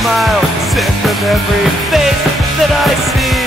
smile Sick of every face that I see.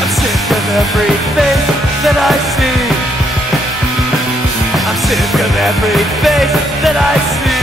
I'm sick of every face that I see. I'm sick of every face that I see.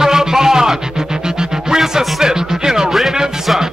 we're a sit in a radiant sun?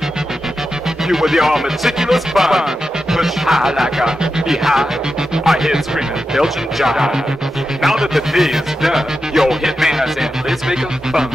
You with your meticulous fun, push high like a beehive. I hear screaming Belgian jive. Now that the day is done, your hitman has in. Let's make a fun.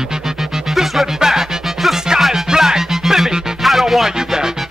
This went back. The sky's black. Baby, I don't want you back.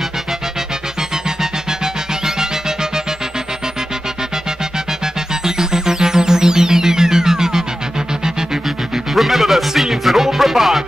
Remember the scenes at Old Brabant,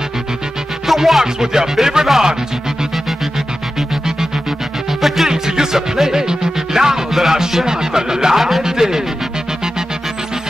the walks with your favorite aunt, the games you used to play. Now that I've shot the light of day,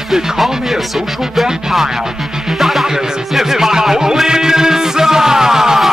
they call me a social vampire. Darkness is my only desire.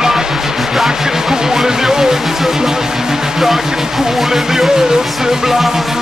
black, dark and cool in the ocean black, dark and cool in the old black.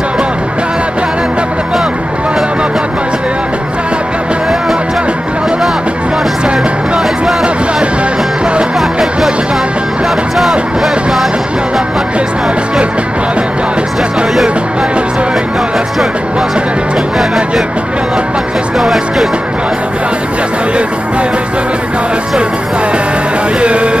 Sverige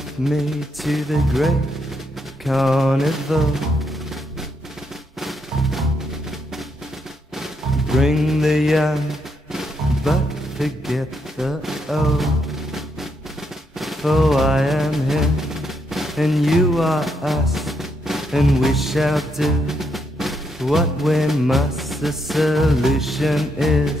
what we must. The solution is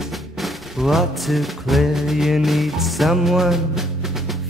what to clear. You need someone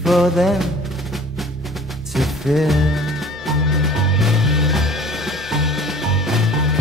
for them to fear.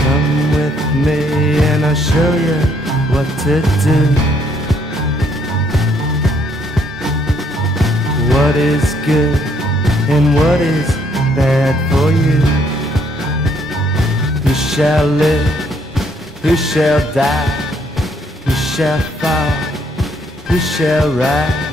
Come with me and I'll show you what to do. What is good and what is bad for you. Shall live? Who shall die? Who shall fall? Who shall rise?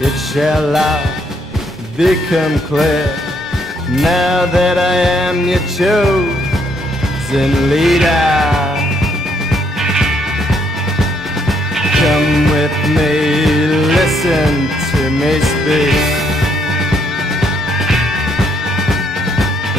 it shall all become clear now that I am your chosen leader. Come with me, listen to me speak.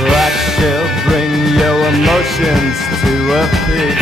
I shall bring your emotions to a peak.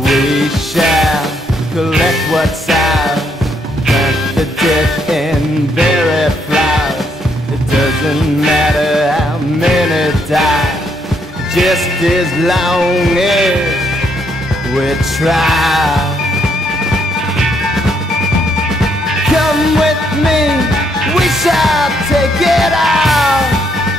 We shall collect what's ours plant the dead and bury flowers. It doesn't matter how many die, just as long as we try. Come with me, we shall take it out.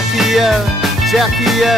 Jackie O, Jackie O.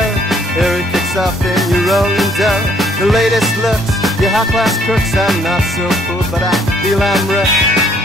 Eric kicks off in your rolling dough. The latest looks, your high class crooks. I'm not so cool, but I feel I'm right.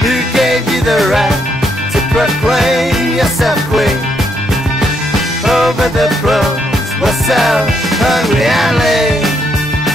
Who gave you the right to proclaim yourself queen? Over the pros, what's so hungry and?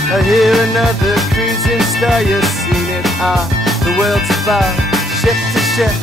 I hear another cruising star, you've seen it all. The world's about ship to ship,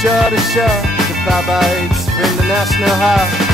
shore to shore. The fly by eights from the National Hall.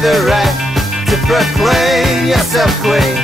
The right to proclaim yourself queen?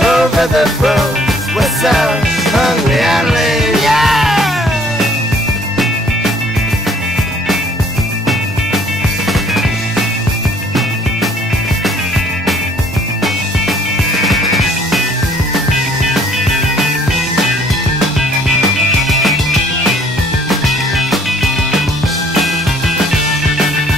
Over the pros, we're so hungry and lean.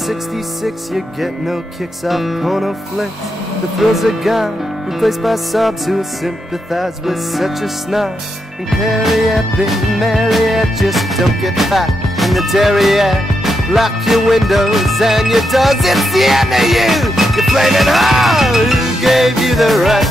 66, you get no kicks off porno flicks. The thrills are gone, replaced by sobs who sympathize with such a snob. And Perrier, Big Marriott, just don't get back in the derriere. Lock your windows and your doors, it's the end of you. You're flaming hard. Who gave you the right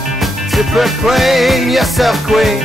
to proclaim yourself queen?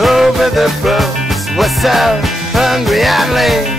Over the pros, we're so hungry and lean.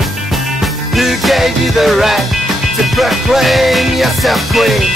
Who gave you the right to proclaim yourself queen?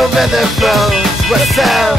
Over the pros, we're so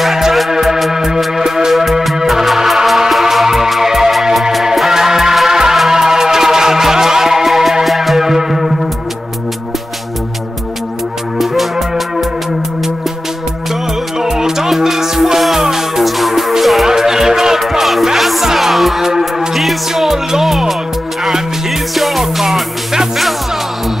Lord and he's your confessor.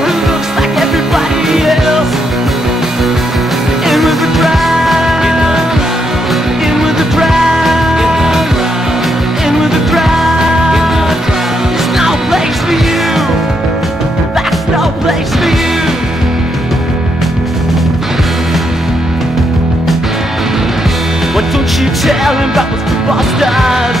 About those football stars?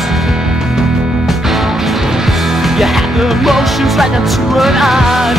You have the emotions right down to an art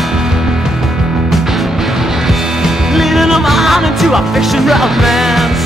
Leading them on into a fiction romance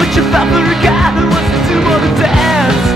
But you fell for a guy who wants to do more than dance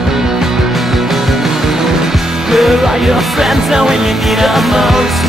Where are your friends now when you need them most?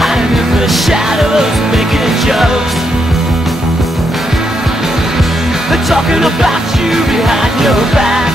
I'm in the shadows making jokes talking about you behind your back.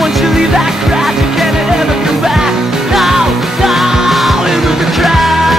Once you leave that crowd, you can't ever come back. No, no, into the crowd.